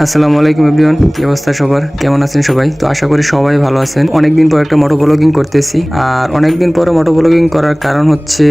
আসসালামু আলাইকুম এভরিওয়ান, কি অবস্থা সবার? কেমন আছেন সবাই? তো আশা করি সবাই ভালো আছেন। অনেকদিন পর একটা মোটো ব্লগিং করতেছি, আর অনেকদিন পরে মোটো ব্লগিং করার কারণ হচ্ছে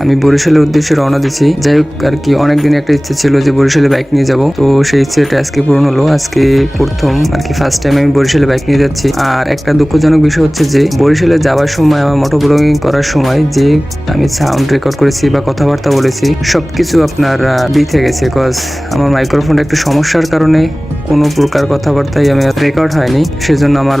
আমি বরিশালের উদ্দেশ্যে রওনা দিচ্ছি যাই হোক, আর কি, অনেকদিন একটা ইচ্ছে ছিল যে বরিশালে বাইক নিয়ে যাব। তো সেই ইচ্ছেটা আজকে পূরণ হলো। আজকে প্রথম, আর কি ফার্স্ট টাইম আমি বরিশালে বাইক নিয়ে যাচ্ছি। আর একটা দুঃখজনক বিষয় হচ্ছে যে, বরিশালে যাওয়ার সময় আমার মোটো ব্লগিং করার সময় যে আমি সাউন্ড রেকর্ড করেছি বা কথাবার্তা বলেছি সব কিছু আপনার বিথে গেছে। কজ আমার মাইক্রোফোনটা একটু সমস্যার কারণে কোনো প্রকার কথাবার্তাই আমি রেকর্ড হয়নি। সেজন্য আমার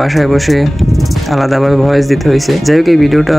বাসায় বসে আলাদাভাবে ভয়েস দিতে হয়েছে। যাই হোক, এই ভিডিওটা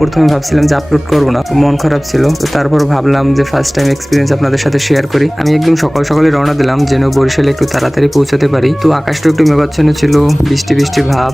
প্রথমে ভাবছিলাম যে আপলোড করব না মন খারাপ ছিল। তো তারপর ভাবলাম যে ফার্স্ট টাইম এক্সপিরিয়েন্স আপনাদের সাথে শেয়ার করি। আমি একদম সকাল সকালে রওনা দিলাম, যেন বরিশালে একটু তাড়াতাড়ি পৌঁছাতে পারি। তো আকাশটা একটু মেঘাচ্ছন্ন ছিল, বৃষ্টি বৃষ্টি ভাব।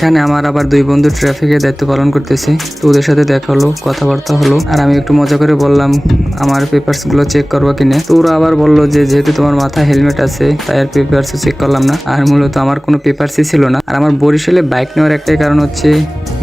এখানে আমার আবার দুই বন্ধু ট্রাফিকে দায়িত্ব পালন করতেছে। তো ওদের সাথে দেখা হলো, কথাবার্তা হলো। আর আমি একটু মজা করে বললাম, আমার পেপারসগুলো চেক করব কিনা? তো ওরা আবার বলল যে, যেহেতু তোমার মাথা হেলমেট আছে, তাই আর পেপারস চেক করলাম না। আর মূলত আমার কোনো পেপারসই ছিল না। আর আমার বরিশালে বাইক নেওয়ার একটাই কারণ হচ্ছে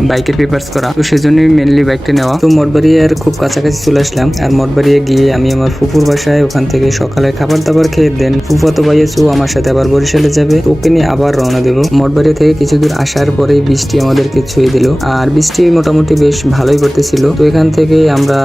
বাইকের পেপারস করা। তো সেজন্যই মেনলি বাইকটা নেওয়া। তো মঠবাড়িয়ার খুব কাছাকাছি চলে আসলাম। আর মঠবাড়িয়া গিয়ে আমি আমার ফুপুর বাসায় ওখান থেকে সকালে খাবার দাবার খেয়ে দেন। ফুফাতো ভাইয়েছু আমার সাথে আবার বরিশালে যাবে। ওকে নিয়ে আবার রওনা দেবো। মঠবাড়িয়া থেকে কিছু দূর আসার পরেই বৃষ্টি আমাদেরকে ছুঁয়ে দিল। আর বৃষ্টি মোটামুটি বেশ ভালোই করতেছিল তো এখান থেকে আমরা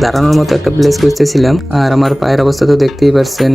দাঁড়ানোর মতো একটা প্লেস খুঁজতেছিলাম। আর আমার পায়ের অবস্থা তো দেখতেই পারছেন।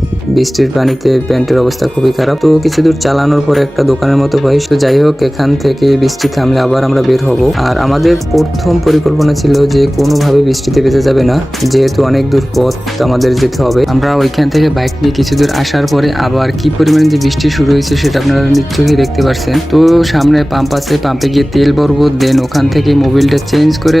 বৃষ্টির পানিতে প্যান্টের অবস্থা খুবই খারাপ। তো কিছু দূর চালানোর পরে একটা দোকানের মতো পাই তো যাই হোক, এখান থেকে বৃষ্টি থামলে আবার আমরা বের হব। আর আমাদের প্রথম পরিকল্পনা ছিল যে কোনোভাবে বৃষ্টিতে বেঁচে যাবে না। যেহেতু অনেক দূর পথ আমাদের যেতে হবে। আমরা ওইখান থেকে বাইক নিয়ে কিছু দূর আসার পরে আবার কি পরিমাণে যে বৃষ্টি শুরু হয়েছে সেটা আপনারা নিশ্চয়ই দেখতে পারছেন। তো সামনে পাম্প আছে পাম্পে গিয়ে তেল ভরবো দেন ওখান থেকে মোবিলটা চেঞ্জ করে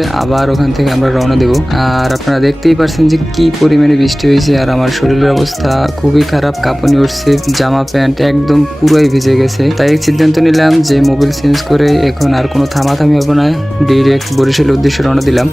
আবার ওখান থেকে আমরা রওনা দেবো। আর আপনারা দেখতেই পারছেন যে কি পরিমাণে বৃষ্টি হয়েছে, আর আমার শরীরের অবস্থা খুবই খারাপ কাপড় উঠছে, জামা প্যান্ট একদম পুরোই ভিজে গেছে। তাই এক সিদ্ধান্ত নিলাম যে মোবাইল চেঞ্জ করে এখন আর কোনো থামাথামি হবে না ডিরেক্ট বরিশালের উদ্দেশ্যে রওনা দিলাম।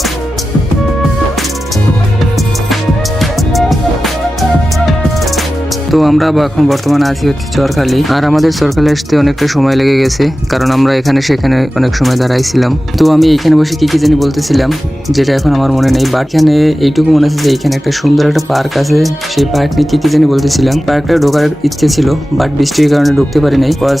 তো আমরা এখন বর্তমানে আছি হচ্ছে চরখালি। আর আমাদের চরখালি আসতে অনেকটা সময় লেগে গেছে, কারণ আমরা এখানে সেখানে অনেক সময় দাঁড়াইছিলাম। তো আমি এখানে বসে কি কি জানি বলতেছিলাম, যেটা এখন আমার মনে নেই। বাট এখানে এইটুকু মনে আছে যে এখানে একটা সুন্দর একটা পার্ক আছে। সেই পার্ক নিয়ে কি কি জানি বলতেছিলাম। পার্কটা ঢোকার ইচ্ছে ছিল, বাট বৃষ্টির কারণে ঢুকতে পারি নাই। কজ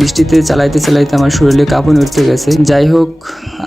বৃষ্টিতে চালাইতে চালাইতে আমার শরীরে কাঁপুনি উঠতে গেছে। যাই হোক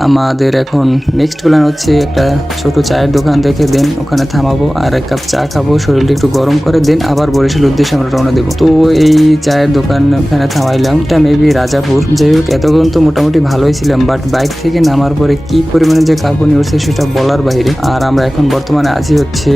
আমাদের এখন নেক্সট প্ল্যান হচ্ছে একটা ছোট চায়ের দোকান দেখে দেন, ওখানে থামাবো আর এক কাপ চা খাব, শরীরটা একটু গরম করে দেন, আবার বরিশাল উদ্দেশ্যে আমরা রওনা দেবো। তো এই চায়ের দোকান ওখানে থামাইলাম, এটা মেবি রাজাপুর। যাই হোক, এতক্ষণ তো মোটামুটি ভালোই ছিলাম বাট বাইক থেকে নামার পরে কি পরিমাণে যে কাঁপুনি উঠছে সেটা বলার বাইরে। আর আমরা এখন বর্তমানে আছি হচ্ছে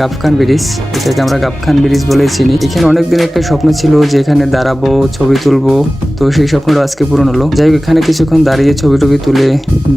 গাফখান ব্রিজ, এটাকে আমরা গাফখান ব্রিজ বলেই চিনি। এখানে অনেকদিন একটা স্বপ্ন ছিল যে এখানে দাঁড়াবো, ছবি তুলবো। তো সেই স্বপ্নটা আজকে পূরণ হলো। যাই হোক, এখানে কিছুক্ষণ দাঁড়িয়ে ছবি টবি তুলে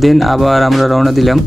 দেন আবার আমরা রওনা দিলাম।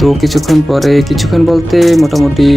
তো কিছুক্ষণ পরে, কিছুক্ষণ বলতে মোটামুটি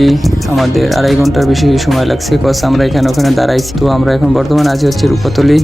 আমাদের আড়াই ঘণ্টার বেশি সময় লাগছে কজ আমরা এখানে ওখানে দাঁড়াইছি। তো আমরা এখন বর্তমানে আছি হচ্ছে রূপতলি।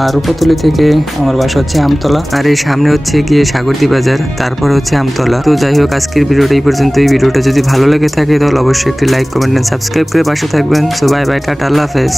আর রূপতলি থেকে আমার বাসা হচ্ছে আমতলা। আর এই সামনে হচ্ছে গিয়ে সাগরদী বাজার, তারপর হচ্ছে আমতলা। তো যাই হোক, আজকের ভিডিওটা এই পর্যন্ত এই ভিডিওটা যদি ভালো লেগে থাকে, তাহলে অবশ্যই একটি লাইক কমেন্ট সাবস্ক্রাইব করে পাশে থাকবেন। So bye bye tata, Allah হাফেজ।